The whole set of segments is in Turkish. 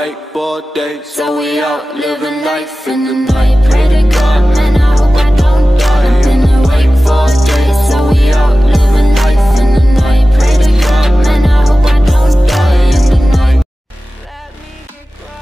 wakeboard days. So we out living life in the night. Pray to God, man, I hope I don't die. I've been awake for days. So we out living life in the night. Pray to God, man, I hope I don't die in the night.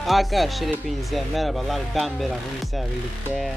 Arkadaşlar hepinize merhabalar ben Beran Ünlüsel birlikte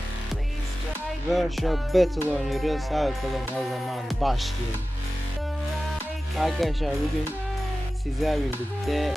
Virtual Battle oynuyoruz Hadi bakalım o zaman başlayalım Arkadaşlar bugün sizler birlikte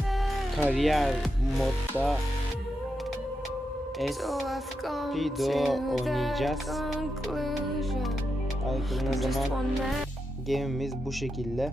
kariyer modda Espido oynayacağız o zaman Game'imiz bu şekilde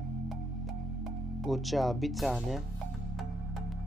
Uçağı bir tane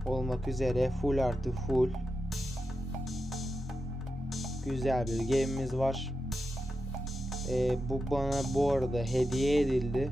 olmak üzere full artı full güzel bir game'imiz var. Ee, bu bana bu arada hediye edildi.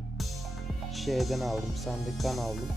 Şeyden aldım, sandıktan aldım.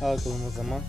Bakalım o zaman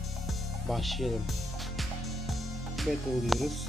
başlayalım. Battle diyoruz.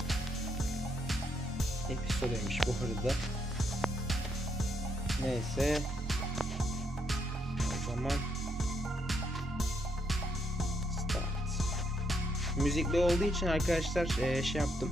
Episodeymiş bu arada. Neyse. O zaman müzikli olduğu için arkadaşlar e, şey yaptım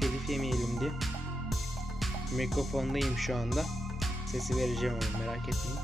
telif yemeyelim diye mikrofondayım şu anda sesi vereceğim ama merak etmeyin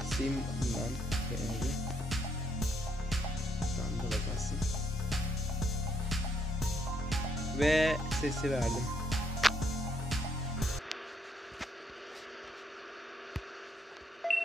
kısayım ben ve sesi verdim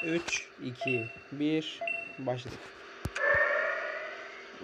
Üç, iki, bir, başladık.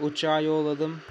Uçağı yolladım.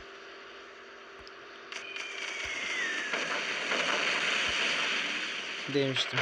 Demiştim.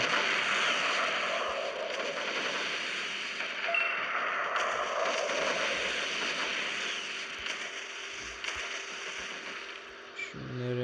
Şunları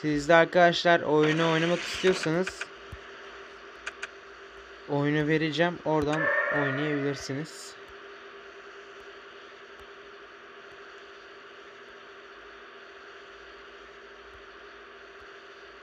Siz de arkadaşlar oyunu oynamak istiyorsanız oyunu vereceğim. Oradan oynayabilirsiniz.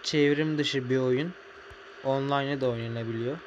Çevrim dışı bir oyun. Online'e de oynanabiliyor.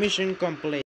Mission complete.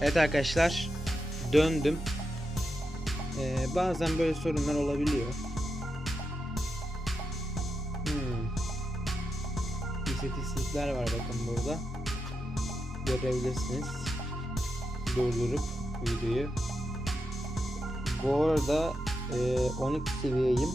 Evet arkadaşlar döndüm. Ee, bazen böyle sorunlar olabiliyor. Hmm. İstatistikler var bakın burada. görebilirsiniz. Durdurup videoyu. Bu arada e, 12 seviyeyim.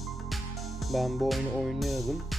Ben bu oyunu oynuyordum.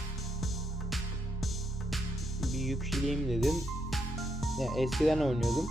Yükleyeyim dedim. Yani eskiden oynuyordum.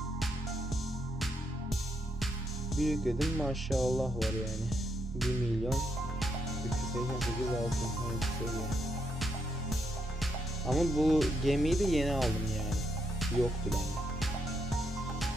Bir yükledim maşallah var yani. 1 milyon 388 altın 12 seviye. Ama bu gemiyi de yeni aldım yani. Yoktu bende.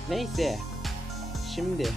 Neyse. Şimdi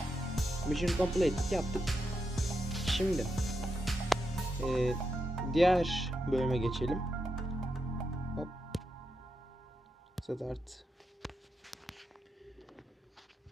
mission completed yaptık. Şimdi eee, diğer bölüme geçelim. Start.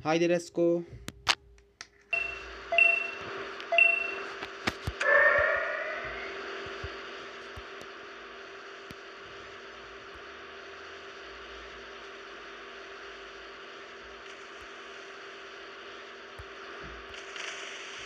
Haydi let's go.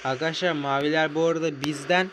Arkadaşlar maviler bu arada bizden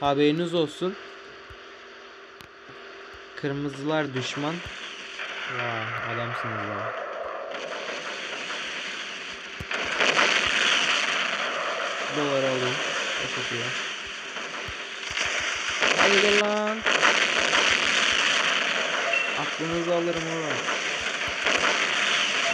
haberiniz olsun. Kırmızılar düşman. Vay adamsınız ya. Dolar alayım. Teşekkürler. Hadi gel lan. Aklınızı alırım oğlum.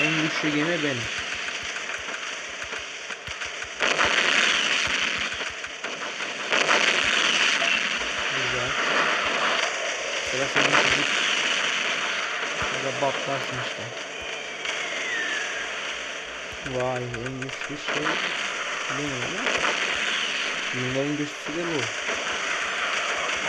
En güçlü gemi benim. Güzel. Sıra senin. Ya batlarsın. Vay en güçlü şey. Ne lan? Bunların güçlüsü de bu.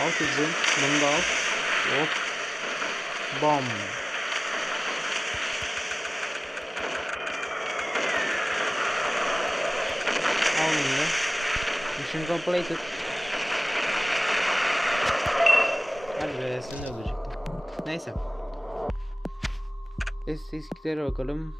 Al kızım. Bunu da al. Hop. Bam. Al bunu. Mission completed. Hadi be sen de ölecektin. Neyse. Estetiklere bakalım.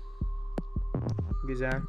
Güzel.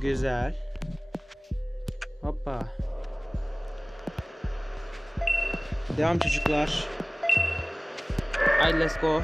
Güzel. Hoppa. Devam çocuklar. Haydi let's go.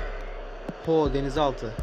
Ho denizaltı.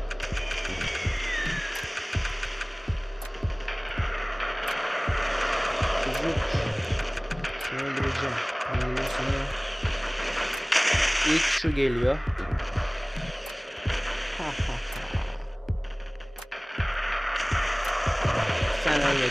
Çocuk. Seni öldüreceğim. Öldürürsün İlk şu geliyor. Sen öl.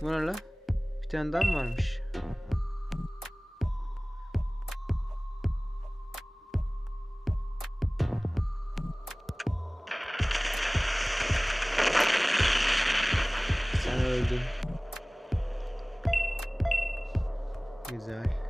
Bu ne la? Bir tane daha mı varmış? Sen öldün. Güzel.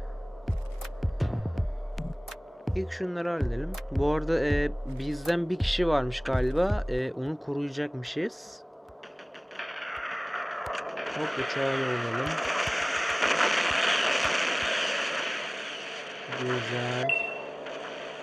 İlk şunları halledelim. Bu arada e, bizden bir kişi varmış galiba. E, onu koruyacakmışız. Hop uçağa yollayalım. Güzel.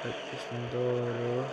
Köprüsün doğru.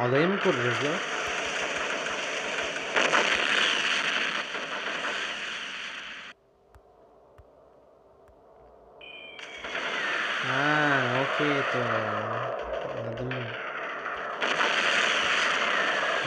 Adayı mı koruyacağız ya?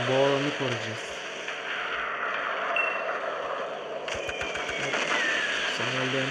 Bu alanı koruyacağız. Sen öldün.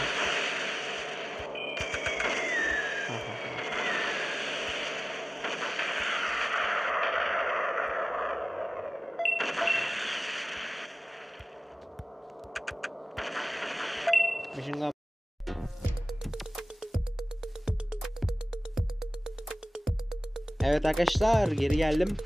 Evet arkadaşlar geri geldim.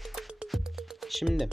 Şimdi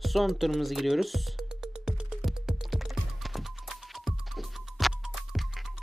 son turumuza giriyoruz.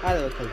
Hadi bakalım.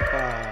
Hoppa.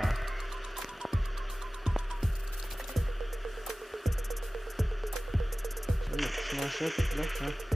Şunu, aşağı tut lan. Ha.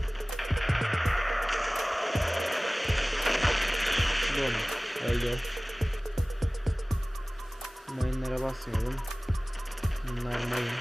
Bunlar mayın.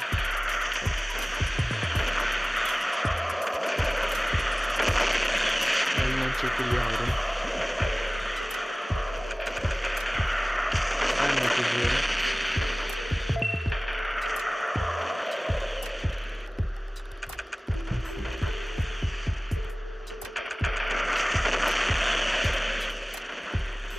Elinden çekil yavrum. Ben de çekiyorum.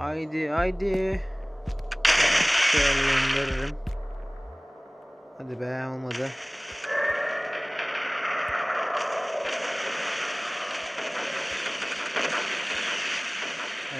Haydi haydi. Şöyle gönderirim. Hadi be olmadı.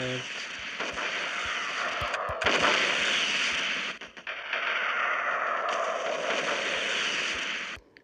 Evet.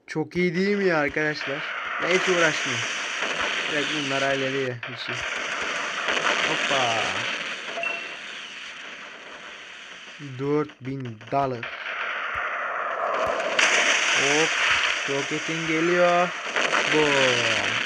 Çok iyi değil mi ya arkadaşlar? Ve hiç uğraşmıyor. Direkt bunlar hallediyor işi. Hoppa. 4000 dolar. Hop. Roketin geliyor. Boom.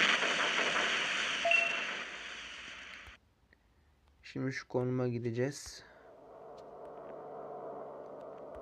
Şimdi şu konuma gideceğiz.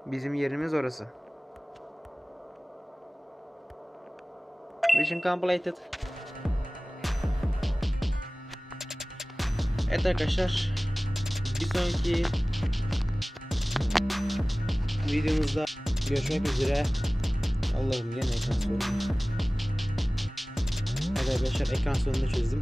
Bizim yerimiz orası. Mission completed. Evet arkadaşlar. Bir sonraki videomuzda görüşmek üzere. Allah'ım yine ekran sorunu. Evet arkadaşlar ekran sorununu çözdüm.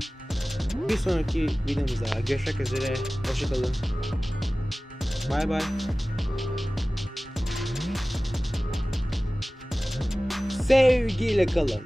Bir sonraki videomuzda görüşmek üzere. Hoşçakalın. Bay bay. Sevgiyle kalın.